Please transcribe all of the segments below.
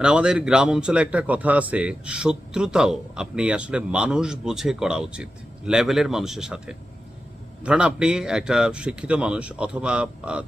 মানে আমাদের গ্রাম অঞ্চলে একটা কথা আছে, শত্রুতাও আপনি আসলে মানুষ বুঝে করা উচিত, লেভেলের মানুষের সাথে। ধরেন আপনি একটা শিক্ষিত মানুষ অথবা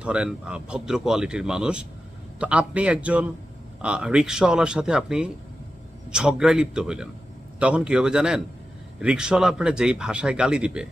ধরেন ভদ্র কোয়ালিটির মানুষ, তো আপনি একজন রিক্সাওয়ালার সাথে আপনি ঝগড়ায় লিপ্ত হইলেন। তখন কি হবে জানেন? রিক্সাওয়ালা আপনার যেই ভাষায় গালি দিবে,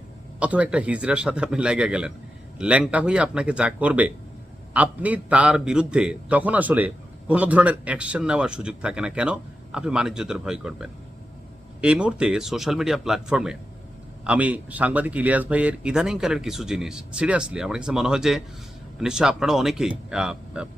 অথবা একটা হিজড়ার সাথে আপনি লেগে গেলেন, ল্যাংটা হয়ে আপনাকে যা করবে, আপনি তার বিরুদ্ধে তখন আসলে কোনো ধরনের অ্যাকশন নেওয়ার সুযোগ থাকে না। কেন? আপনি মানিজ্যতের ভয় করবেন। এই মুহূর্তে সোশ্যাল মিডিয়া প্ল্যাটফর্মে আমি সাংবাদিক ইলিয়াস ভাইয়ের ইদানিংকালের কিছু জিনিস সিরিয়াসলি আমার কাছে মনে হয় যে নিশ্চয় আপনারা অনেকেই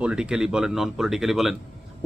পলিটিক্যালি বলেন নন পলিটিক্যালি বলেন,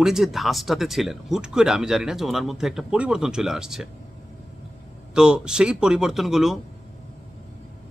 উনি যে ধাসটাতে ছিলেন, হুট করে আমি জানি না যে ওনার মধ্যে একটা পরিবর্তন চলে আসছে। তো সেই পরিবর্তনগুলো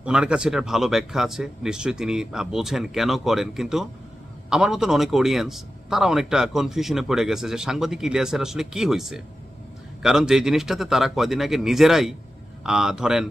ওনার কাছে এটার ভালো ব্যাখ্যা আছে, নিশ্চয়ই তিনি বোঝেন কেন করেন, কিন্তু আমার মতন অনেক অডিয়েন্স তারা অনেকটা কনফিউশনে পড়ে গেছে যে সাংবাদিক ইলিয়াসের আসলে কি হয়েছে। কারণ যে জিনিসটাতে তারা কয়দিন আগে নিজেরাই ধরেন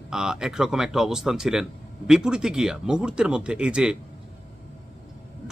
একরকম একটা অবস্থান ছিলেন। বিপরীতে গিয়া মুহূর্তের মধ্যে এই যে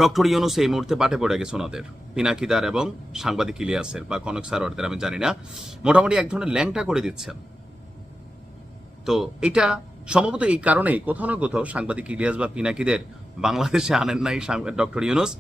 ডক্টর ইউনুস এই মুহূর্তে পাটে পড়ে গেছে ওনাদের, পিনাকিদার এবং সাংবাদিক ইলিয়াসের বা কনক সারোয়ারদের, আমি জানি না। মোটামুটি এক ধরনের ল্যাংটা করে দিচ্ছেন। তো এটা সম্ভবত এই কারণেই কোথাও না কোথাও সাংবাদিক ইলিয়াস বা পিনাকিদের বাংলাদেশে আনেন নাই ডক্টর ইউনুস।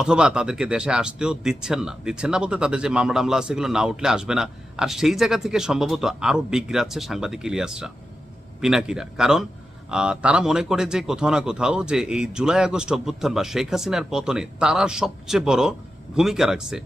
অথবা তাদেরকে দেশে আসতেও দিচ্ছেন না। দিচ্ছেন না বলতে তাদের যে মামলা টামলা আছে এগুলো না উঠলে আসবে না। আর সেই জায়গা থেকে সম্ভবত আরও বিগড়াচ্ছে সাংবাদিক ইলিয়াসরা, পিনাকিরা। কারণ তারা মনে করে যে কোথাও না কোথাও যে এই জুলাই আগস্ট অভ্যুত্থান বা শেখ হাসিনার পতনে তারা সবচেয়ে বড় ভূমিকা রাখছে।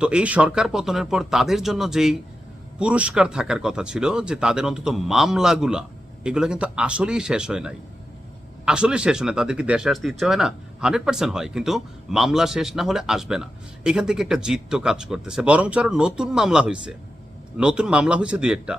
তো এই সরকার পতনের পর তাদের জন্য যেই পুরস্কার থাকার কথা ছিল, যে তাদের অন্তত মামলাগুলা, এগুলো কিন্তু আসলেই শেষ হয় নাই। আসলে শেষ হয় না তাদের কি দেশে আসতে ইচ্ছে হয় না? হান্ড্রেড পার্সেন্ট হয়, কিন্তু মামলা শেষ না হলে আসবে না। এখান থেকে একটা জিত তো কাজ করতেছে। বরঞ্চ আরও নতুন মামলা হয়েছে নতুন মামলা হয়েছে দুই একটা।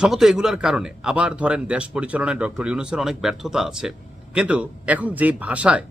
সম্ভবত এগুলার কারণে। আবার ধরেন দেশ পরিচালনায় ডক্টর ইউনুসের অনেক ব্যর্থতা আছে। কিন্তু এখন যে ভাষায়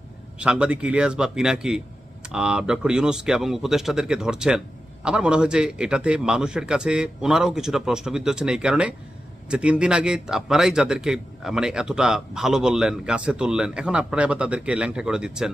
সাংবাদিক ইলিয়াস বা পিনাকি ডক্টর ইউনুসকে এবং উপদেষ্টাদেরকে ধরছেন, আমার মনে হয় যে এটাতে মানুষের কাছে ওনারাও কিছুটা প্রশ্নবিদ্ধ হচ্ছেন। এই কারণে যে তিন দিন আগে আপনারাই যাদেরকে মানে এতটা ভালো বললেন, গাছে তুললেন, এখন আপনারা আবার তাদেরকে ল্যাংটা করে দিচ্ছেন,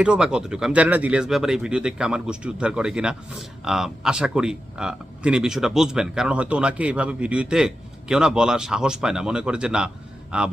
এটাও বা কতটুকু? আমি জানি না জিলিয়াস ব্যাপারে এই ভিডিও দেখে আমার গোষ্ঠী উদ্ধার করে কিনা। আশা করি তিনি বিষয়টা বুঝবেন, কারণ হয়তো ওনাকে এইভাবে ভিডিওতে কেউ না বলার সাহস পায় না। মনে করে যে না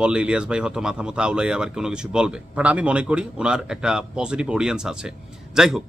বললে ইলিয়াস ভাই হয়তো মাথা মতো আউলাই আবার কোনো কিছু বলবে। বাট আমি মনে করি ওনার একটা পজিটিভ অডিয়েন্স আছে। যাই হোক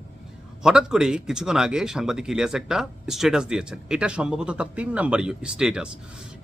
হঠাৎ করেই কিছুক্ষণ আগে সাংবাদিক ইলিয়াস একটা স্টেটাস দিয়েছেন। এটা সম্ভবত তার তিন নাম্বার স্টেটাস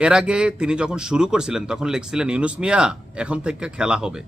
এর আগে তিনি যখন শুরু করছিলেন, তখন লিখছিলেন, ইউনুস মিয়া, এখন থেকে খেলা হবে।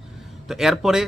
তো এরপরে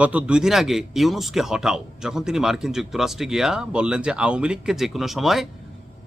গত দুই দিন আগে ইউনুসকে হটাও, যখন তিনি মার্কিন যুক্তরাষ্ট্রে গিয়া বললেন যে আওয়ামী লীগকে যে কোনো সময়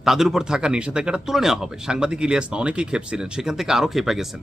তাদের উপর থাকা নিষেধাজ্ঞাটা তুলে নেওয়া হবে। সাংবাদিক ইলিয়াস না, অনেকেই খেপছিলেন, সেখান থেকে আরও খেপে গেছেন।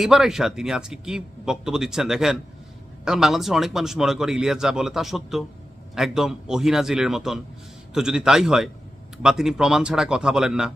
এইবার আইসা তিনি আজকে কি বক্তব্য দিচ্ছেন দেখেন, এখন বাংলাদেশের অনেক মানুষ মনে করে ইলিয়াস যা বলে তা সত্য। একদম ওহিনাজিলের মতন। তো যদি তাই হয়, বা তিনি প্রমাণ ছাড়া কথা বলেন না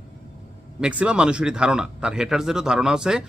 ম্যাক্সিমাম মানুষেরই ধারণা, তার হেটারদেরও ধারণা আছে,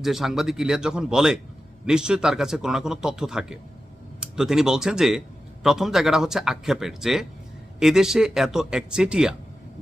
যে সাংবাদিক ইলিয়াস যখন বলে, নিশ্চয়ই তার কাছে কোনো না কোনো তথ্য থাকে। তো তিনি বলছেন যে, প্রথম জায়গাটা হচ্ছে আক্ষেপের, যে এদেশে এত একচেটিয়া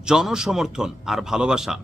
জনসমর্থন আর ভালোবাসা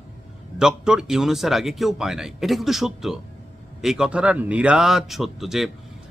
ডক্টর ইউনুসের আগে কেউ পায় নাই। এটা কিন্তু সত্য। এই কথাটা নিরাট সত্য, যে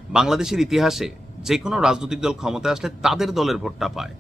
বাংলাদেশের ইতিহাসে যে কোনো রাজনৈতিক দল ক্ষমতায় আসলে তাদের দলের ভোটটা পায়।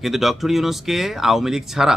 কিন্তু ডক্টর ইউনুসকে আওয়ামী লীগ ছাড়া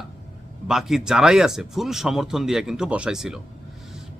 বাকি যারাই আছে, ফুল সমর্থন দিয়ে কিন্তু বসাইছিল।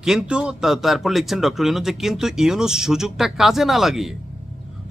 কিন্তু তারপর লিখছেন ডক্টর ইউনুস যে, কিন্তু ইউনুস সুযোগটা কাজে না লাগিয়ে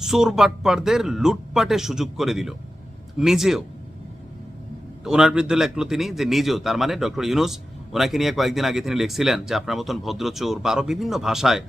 চোর বাটপারদের লুটপাটে সুযোগ করে দিল। নিজেও। ওনার বিরুদ্ধে লেখলো তিনি যে, নিজেও। তার মানে ডক্টর ইউনুস ওনাকে নিয়ে কয়েকদিন আগে তিনি লিখছিলেন যে, আপনার মতন ভদ্র চোর বা আরও বিভিন্ন ভাষায়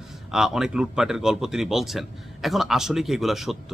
অনেক লুটপাটের গল্প তিনি বলছেন। এখন আসলে কি এগুলা সত্য?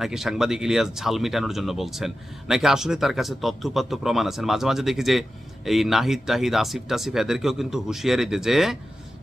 নাকি সাংবাদিক ইলিয়াস ঝাল মিটানোর জন্য বলছেন? নাকি আসলে তার কাছে তথ্যপাত্য প্রমাণ আছেন মাঝে মাঝে দেখি যে এই নাহিদ টাহিদ আসিফ টাসিফ এদেরকেও কিন্তু হুঁশিয়ারি দে যে,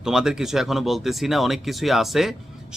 তোমাদের কিছু এখনও বলতেছি না, অনেক কিছুই আছে,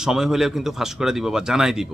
সময় হলেও কিন্তু ফাঁস করে দিব বা জানাই দিব।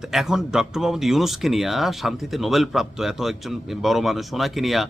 তো এখন ডক্টর মোহাম্মদ ইউনুসকে নিয়ে, শান্তিতে নোবেল প্রাপ্ত এত একজন বড় মানুষ, ওনাকে নিয়ে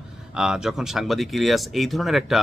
যখন সাংবাদিক ইলিয়াস এই ধরনের একটা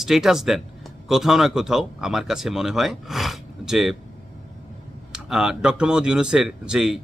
স্টেটাস দেন, কোথাও না কোথাও আমার কাছে মনে হয় যে ডক্টর মোহাম্মদ ইউনুসের যেই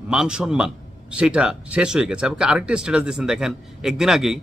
মান সম্মান, সেটা শেষ হয়ে গেছে। এবং আরেকটি স্ট্যাটাস দিয়েছেন, দেখেন, একদিন আগেই,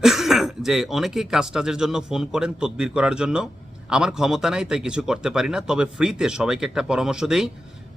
যে অনেকেই কাজ টাজের জন্য ফোন করেন, তদবির করার জন্য। আমার ক্ষমতা নাই, তাই কিছু করতে পারি না, তবে ফ্রিতে সবাইকে একটা পরামর্শ দেই,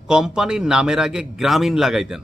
কোম্পানির নামের আগে গ্রামীণ লাগাই দেন।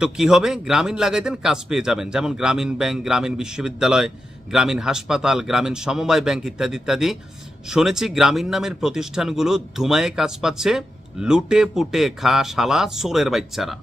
তো কি হবে? গ্রামীণ লাগাইতেন কাজ পেয়ে যাবেন। যেমন গ্রামীণ ব্যাংক, গ্রামীণ বিশ্ববিদ্যালয়, গ্রামীণ হাসপাতাল, গ্রামীণ সমবায় ব্যাংক ইত্যাদি ইত্যাদি। শুনেছি গ্রামীণ নামের প্রতিষ্ঠানগুলো ধুমায়ে কাজ পাচ্ছে। লুটে পুটে খা শালা চোরের বাচ্চারা।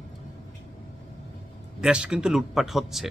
দেশ কিন্তু লুটপাট হচ্ছে।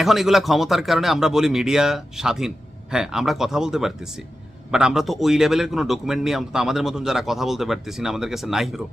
এখন এগুলা ক্ষমতার কারণে আমরা বলি মিডিয়া স্বাধীন। হ্যাঁ আমরা কথা বলতে পারতেছি। বাট আমরা তো ওই লেভেলের কোনো ডকুমেন্ট নিয়ে অন্তত আমাদের মতন যারা কথা বলতে পারতেছি না, আমাদের কাছে নাইও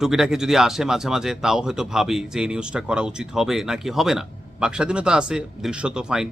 টুকিটাকি যদি আসে মাঝে মাঝে, তাও হয়তো ভাবি যে এই নিউজটা করা উচিত হবে নাকি হবে না। বাকস্বাধীনতা আছে, দৃশ্য তো ফাইন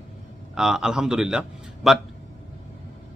আলহামদুলিল্লাহ। বাট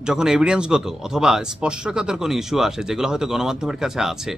যখন এভিডেন্সগত অথবা স্পর্শকাতর কোনো ইস্যু আসে, যেগুলো হয়তো গণমাধ্যমের কাছে আছে,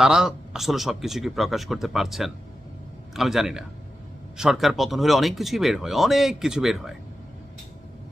তারা আসলে সবকিছু কি প্রকাশ করতে পারছেন? আমি জানি না। সরকার পতন হলে অনেক কিছুই বের হয়, অনেক কিছু বের হয়।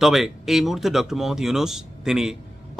তবে এই মুহূর্তে ডক্টর মোহাম্মদ ইউনুস, তিনি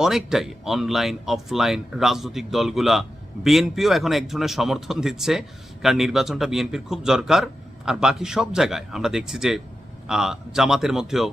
অনেকটাই অনলাইন অফলাইন রাজনৈতিক দলগুলা, বিএনপিও এখন এক ধরনের সমর্থন দিচ্ছে, কারণ নির্বাচনটা বিএনপির খুব দরকার। আর বাকি সব জায়গায় আমরা দেখছি যে জামাতের মধ্যেও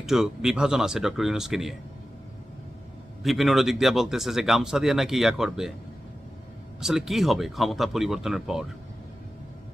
একটু বিভাজন আছে ডক্টর ইউনুসকে নিয়ে। বিপিনুর দিক দিয়া বলতেছে যে, গামছা দিয়ে নাকি ইয়া করবে। আসলে কি হবে ক্ষমতা পরিবর্তনের পর?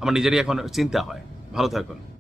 আমার নিজেরই এখন চিন্তা হয়। ভালো থাকুন।